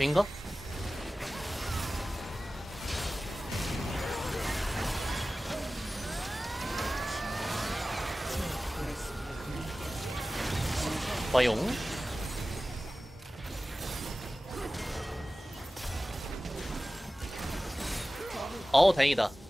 인가? 와용 어우 다행이다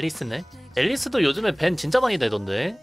앨리스네? 앨리스도 요즘에 밴 진짜 많이 되던데.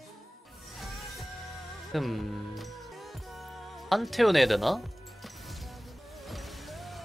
음 판테온 해야 되나?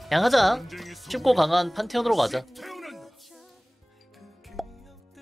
그냥 하자. 쉽고 강한 판테온으로 가자.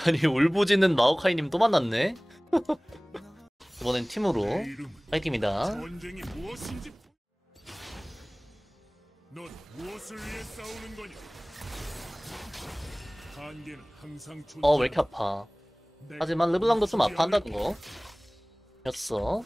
아니 울부짖는 마오카이님 또 만났네? 이번엔 팀으로 파이팅입니다. 넌 무엇을 위해 싸우는 거냐? 어 왜 이렇게 아파? 하지만 르블랑도 좀 아파한다는 거. 였어.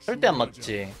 절대 안 맞지.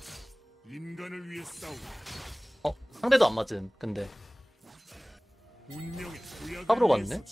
어 상대도 안 맞음 근데. 탑으로 갔네?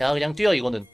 야 그냥 뛰어 이거는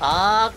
아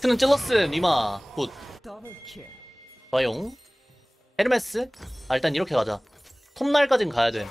트는 찔렀음 니마 굿 과용. 헤르메스? 아 일단 이렇게 가자. 톱날까진 가야 돼.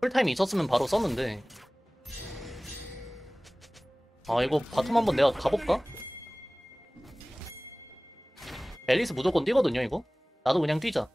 풀타임 있었으면 바로 썼는데 아 이거 바텀 한번 내가 가볼까? 앨리스 무조건 뛰거든요 이거? 나도 그냥 뛰자.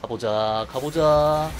가보자 가보자.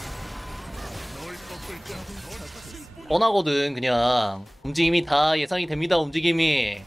뻔하거든 그냥. 움직임이 다 예상이 됩니다 움직임이.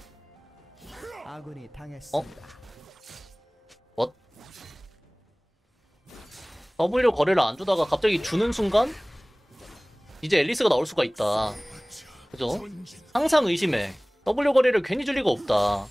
아 W 거래를 안 주다가 갑자기 주는 순간 이제 앨리스가 나올 수가 있다. 그죠? 항상 의심해. W 거래를 괜히 줄 리가 없다.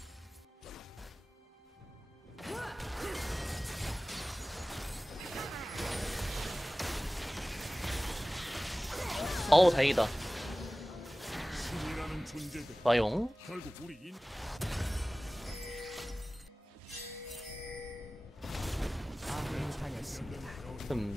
어우 다행이다. 마용. 아 음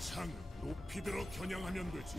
창을 높이 들어 겨냥하면 되지.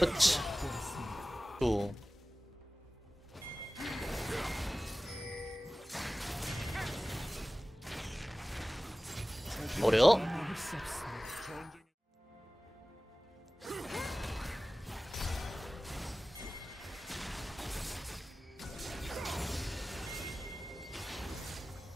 또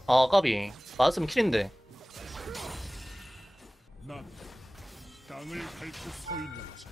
아 까비 맞으면 kill인데 난 땅을 밟고 서 있는 자.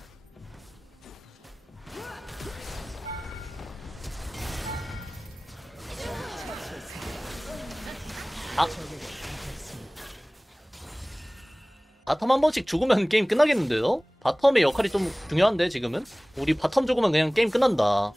bottom 한 번씩 죽으면 게임 끝나겠는데요? bottom의 역할이 좀 중요한데 지금은? 우리 bottom 죽으면 그냥 게임 끝난다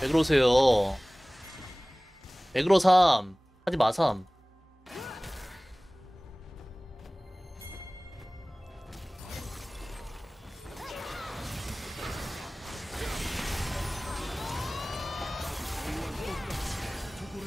왜 그러세요 왜 하지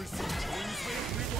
쓴 전사에 불과.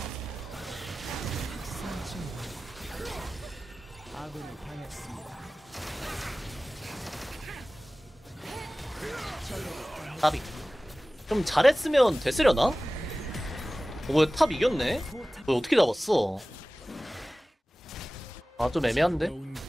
아군이 당했습니다. 까비 좀 잘했으면 됐으려나? 어, 뭐야 top 이겼네? 뭐 어떻게 잡았어? 아 좀 애매한데? 없겠다.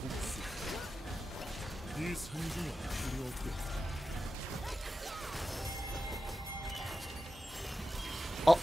어?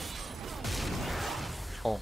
어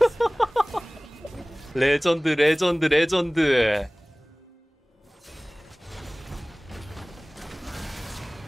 legend legend legend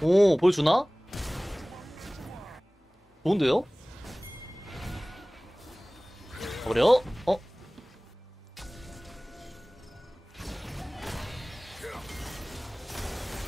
오 보여주나? 좋은데요? 어려? 어?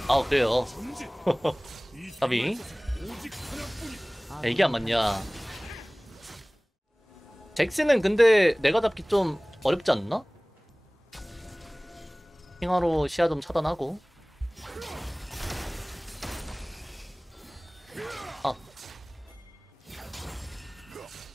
아 그래요 전진. 이 가비 오직 하나뿐이다. 야, 이게 안 맞냐 잭스는 근데 내가 잡기 좀 어렵지 않나? 핑하로 시야 좀 차단하고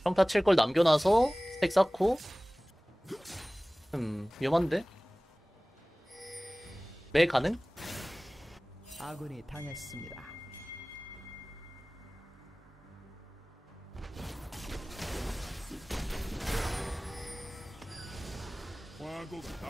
평타 칠 걸 남겨놔서 스택 쌓고 음 위험한데? 매 가능? 아군이 당했습니다.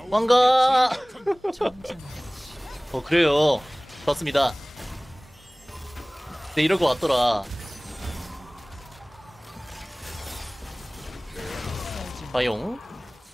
왕가. 어 그래요 좋습니다 네 이럴 것 같더라 과용.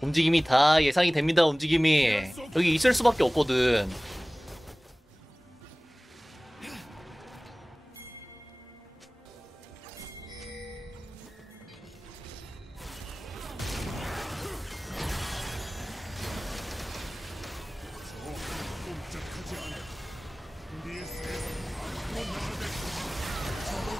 움직임이 다 예상이 됩니다 움직임이. 여기 있을 수밖에 없거든.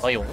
과용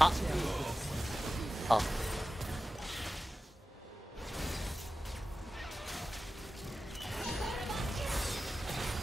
아. 아.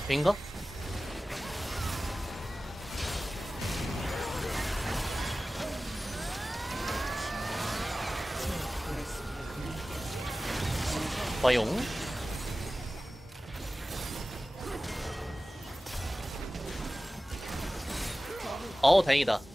인가? 과용 어 다행이다 굿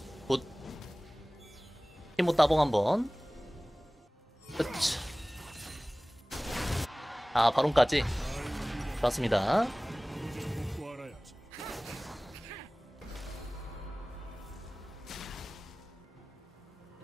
티모 따봉 한번 으차 아 바론까지 좋았습니다.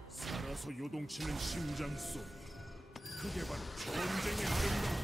살아서 요동치는 심장 소리. 그게 바로 전쟁의 아름다움.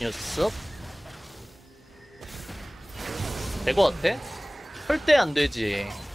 녀석 될것 같아? 절대 안 되지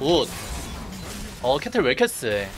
굿. 어, 캐틀 왜 이렇게 세?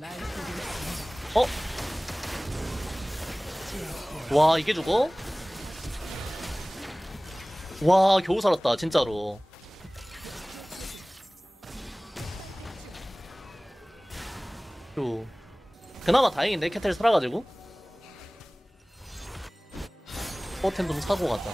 날뛰겠습니다. 어? 와, 이게 죽어? 와, 겨우 살았다, 진짜로. 또 그나마 다행인데, 캐틀 살아가지고. 포템 좀 사고 가자.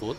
good.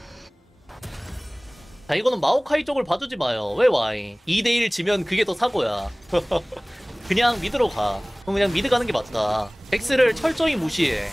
자, 이거는 마오카이 쪽을 봐주지 마요. 왜 why? 2대1 지면 그게 더 사고야. 그냥 mid로 가. 그럼 그냥 mid 가는 게 맞다. 엑스를 철저히 무시해.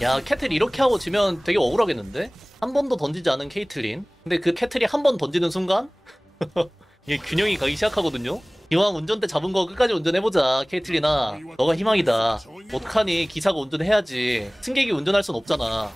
야 캐틀 이렇게 하고 지면 되게 억울하겠는데? 한 번도 던지지 않은 케이틀린. 근데 그 캐틀이 한 번 던지는 순간? 이게 균형이 가기 시작하거든요? 이왕 운전대 잡은 거 끝까지 운전해보자 케이틀린아. 너가 희망이다. 어떡하니? 기사가 운전해야지. 승객이 운전할 순 없잖아.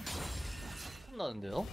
나는데요?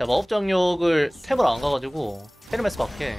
야 마법장력을 탭을 안 가가지고 헤르메스 밖에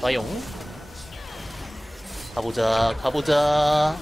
나용 가보자 가보자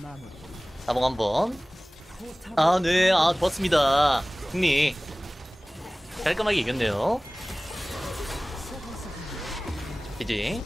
마무리. 나봉 한번 아, 네. 아, 좋았습니다. 승리. 깔끔하게 이겼네요. 이지.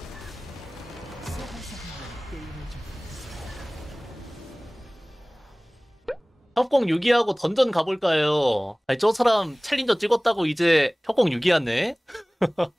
협공 6위하고 던전 가볼까요? 아니, 저 사람 챌린저 찍었다고 이제 협공 6위하네?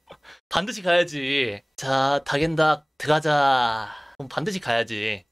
반드시 가야지. 자, 다겐닥 들어가자. 그럼 반드시 가야지.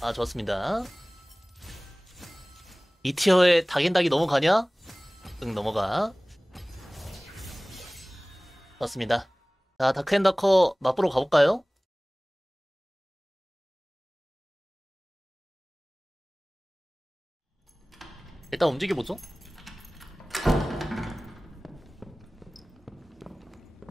아, 좋았습니다. 이 티어에 다겐닥이 넘어가냐? 응, 넘어가. 좋습니다. 자, 다크앤다커 맛보러 가볼까요? 일단 움직여보죠.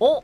어?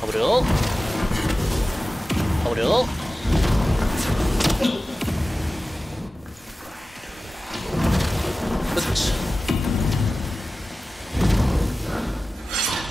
가버려. 가버려.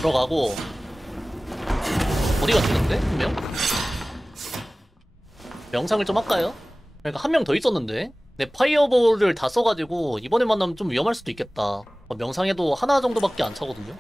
들어가고. 어디 갔는데? 한 명? 명상을 좀 할까요? 그러니까 한 명 더 있었는데. 내 파이어볼을 다 써가지고 이번에 만나면 좀 위험할 수도 있겠다. 어, 명상해도 하나 정도밖에 안 차거든요.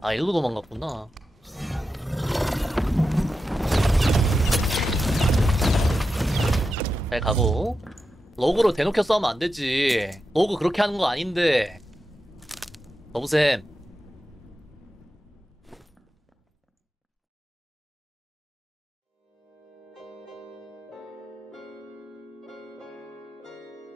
아 일로 도망갔구나. 잘 가고 로그로 대놓고 싸우면 안 되지. 로그 그렇게 하는 거 아닌데. 너부쌤